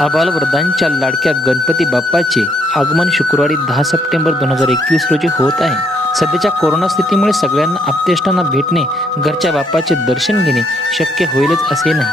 आबालवृद्धांच्या लाडक्या गणपती बाप्पाचे आगमन शुक्रवारी दहा सप्टेंबर दोन हजार एकवीस रोजी होत आहे. सध्याच्या कोरोना स्थितीमुळे सगळ्यांना आप्तेष्टांना भेटणे घरच्या बाप्पाचे दर्शन घेणे शक्य होईलच असे नाही.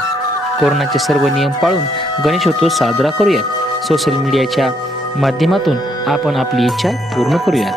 कोरोनाचे सर्व नियम पाळून गणेशोत्सव साजरा करूयात. सोशल मीडियाच्या माध्यमातून आपण आपली इच्छा पूर्ण करूयात.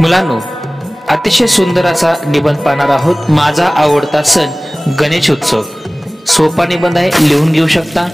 मुलांनो अतिशय सुंदर असा निबंध पाहणार आहोत माझा आवडता सण गणेशोत्सव सोपा निबंध आहे लिहून घेऊ शकता.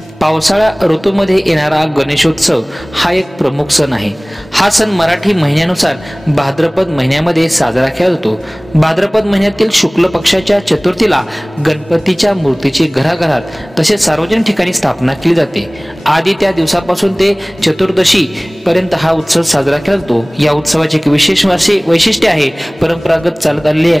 पावसाळा ऋतूमध्ये येणारा गणेशोत्सव हा एक प्रमुख सण आहे. हा सण मराठी महिन्यानुसार भाद्रपद महिन्यामध्ये साजरा केला जातो. भाद्रपद महिन्यातील शुक्ल पक्षाच्या चतुर्थीला गणपतीच्या मूर्तीची घराघरात तसेच सार्वजनिक ठिकाणी स्थापना केली जाते. आधी त्या दिवसापासून ते चतुर्दशी पर्यंत हा उत्सव साजरा केला जातो. या उत्सवाचे एक विशेष असे वैशिष्ट्य आहे परंपरागत चालत आलेले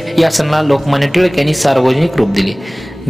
या सणाला लोकमान्य टिळक यांनी सार्वजनिक रूप दिले.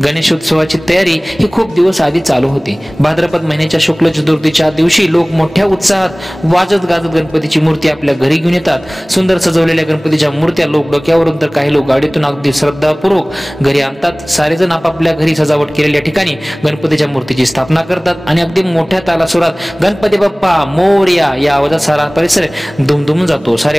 गणेशोत्सवाची तयारी ही खूप दिवस आधी चालू होती. भाद्रपद महिन्याच्या शुक्ल चतुर्थीच्या दिवशी लोक मोठ्या उत्साहात वाजत गाजत गणपतीची मूर्ती आपल्या घरी घेऊन येतात. सुंदर सजवलेल्या गणपतीच्या मूर्त्या लोक डोक्यावरून तर काही लोक गाडीतून अगदी श्रद्धापूर्वक घरी आणतात. सारेजण आपापल्या घरी सजावट केलेल्या ठिकाणी गणपतीच्या मूर्तीची स्थापना करतात आणि अगदी मोठ्या तालासुरात गणपती बाप्पा मोर्या या आवाजात सारा परिसर दुमदुमून जातो. सारे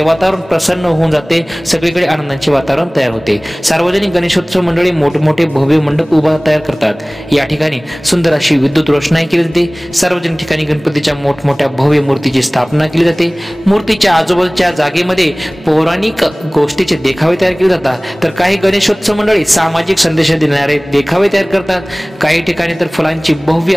वातावरण प्रसन्न होऊन जाते. सगळीकडे आनंदाचे वातावरण तयार होते. सार्वजनिक गणेशोत्सव मंडळी मोठमोठे भव्य मंडप उभा तयार करतात. या ठिकाणी सुंदर अशी विद्युत रोषणाई केली जाते. सार्वजनिक ठिकाणी गणपतीच्या मोठमोठ्या भव्य मूर्तीची स्थापना केली जाते. मूर्तीच्या आजूबाजूच्या जागेमध्ये पौराणिक गोष्टीचे देखावे तयार केले जातात. तर काही गणेशोत्सव मंडळी सामाजिक संदेश देणारे देखावे तयार करतात. काही ठिकाणी तर फुलांची भव्य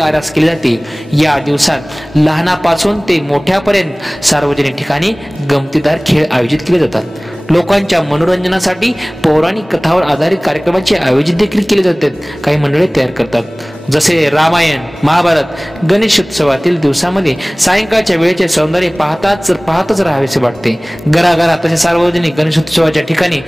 आरास केली जाते. या दिवसात लहानापासून ते मोठ्यापर्यंत सार्वजनिक ठिकाणी गमतीदार खेळ आयोजित केले जातात. लोकांच्या मनोरंजनासाठी पौराणिक कथावर आधारित कार्यक्रमाचे आयोजित देखील केले जातात काही मंडळे तयार करतात. जसे रामायण महाभारत गणेशोत्सवातील दिवसामध्ये सायंकाळच्या वेळेचे सौंदर्य पाहताच पाहतच राहावेसे वाटते. घराघरात तसे सार्वजनिक गणेशोत्सवाच्या ठिकाणी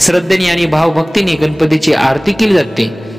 श्रद्धेने आणि भावभक्तीने गणपतीची आरती केली जाते.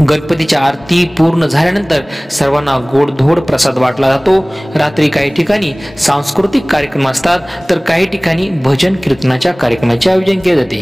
गणपतीच्या आरती पूर्ण झाल्यानंतर सर्वांना गोडधोड प्रसाद वाटला जातो. रात्री काही ठिकाणी सांस्कृतिक कार्यक्रम असतात तर काही ठिकाणी भजन कीर्तनाच्या कार्यक्रमाचे आयोजन केले जाते.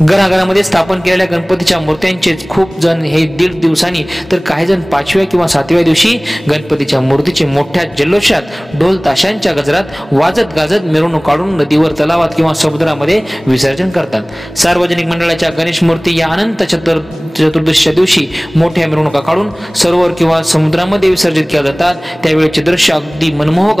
घराघरामध्ये स्थापन केलेल्या गणपतीच्या मूर्त्यांचे खूप जण हे दीड दिवसांनी तर काही जण पाचव्या किंवा सातव्या दिवशी गणपतीच्या मूर्तीचे मोठ्या जल्लोषात ढोल ताशांच्या गजरात वाजत गाजत मिरवणूक काढून नदीवर तलावात किंवा समुद्रामध्ये विसर्जन करतात. सार्वजनिक मंडळाच्या गणेश मूर्ती या अनंत चतुर चतुर्दशीच्या दिवशी मोठ्या मिरवणुका काढून सरोवर किंवा समुद्रामध्ये विसर्जित केल्या जातात. त्यावेळेचे दृश्य अगदी मनमोहक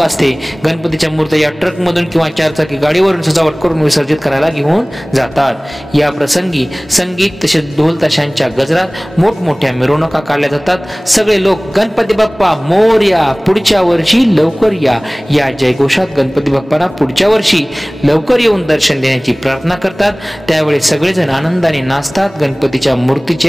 असते. गणपतीच्या मूर्त्या या ट्रकमधून किंवा चारचाकी गाडीवरून सजावट करून विसर्जित करायला घेऊन जातात. या प्रसंगी संगीत तसेच ढोल ताशांच्या गजरात मोठमोठ्या मिरवणुका काढल्या जातात. सगळे लोक गणपती बाप्पा मोर्या पुढच्या वर्षी लवकर या. या जयघोषात गणपती बाप्पाला पुढच्या वर्षी लवकर येऊन दर्शन देण्याची प्रार्थना करतात. त्यावेळी सगळेजण आनंदाने नाचतात. गणपतीच्या मूर्तीचे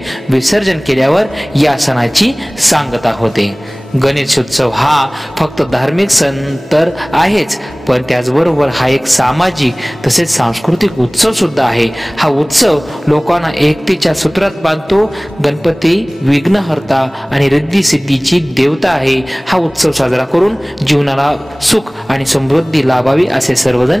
विसर्जन केल्यावर या सणाची सांगता होते. गणेशोत्सव हा फक्त धार्मिक सण तर आहेच पण त्याचबरोबर हा एक सामाजिक तसेच सांस्कृतिक उत्सव सुद्धा आहे. हा उत्सव लोकांना एकतेच्या सूत्रात बांधतो. गणपती विघ्नहर्ता आणि रिद्धी सिद्धीची देवता आहे. हा उत्सव साजरा करून जीवनाला सुख आणि समृद्धी लाभावी असे सर्वजण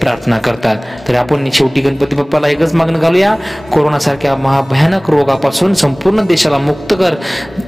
प्रार्थना करतात. तर आपण शेवटी गणपती बाप्पाला एकच मागणं घालूया. कोरोनासारख्या महाभयानक रोगापासून संपूर्ण देशाला मुक्त कर.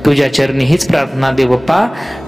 तुझ्या चरणी हीच प्रार्थना दे बाप्पा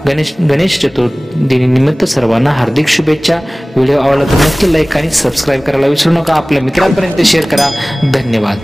गणेश गणेश चतुर्थी निमित्त सर्वांना हार्दिक शुभेच्छा. व्हिडिओ आवडला तर नक्की लाईक आणि सबस्क्राईब करायला विसरू नका. आपल्या मित्रांपर्यंत शेअर करा. धन्यवाद.